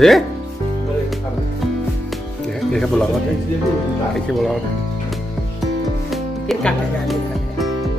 दे देखा बुलावा था देखिए बुलावा था फिर काटेगा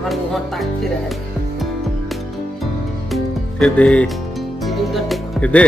और वो ताकते फिर दे। फिर उधर फिर दे।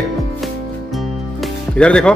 इधर देखो।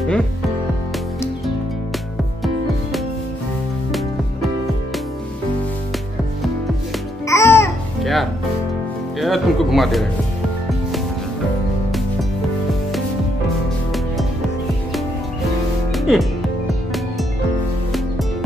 हम्म? क्या? क्या तुमको घुमा दे रहे हैं।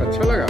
अच्छा लगा।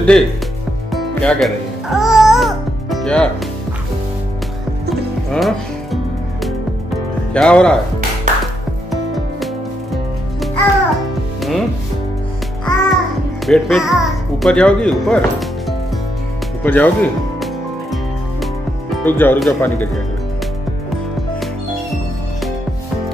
दे क्या कह रही है? क्या? हाँ? क्या हो रहा है? हम्म? पेट पे ऊपर जाओगी ऊपर? ऊपर जाओगी? रुक जाओ रुक जाओ पानी गिर जाएगा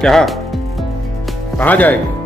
क्या? कहाँ जाएगी?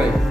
क्या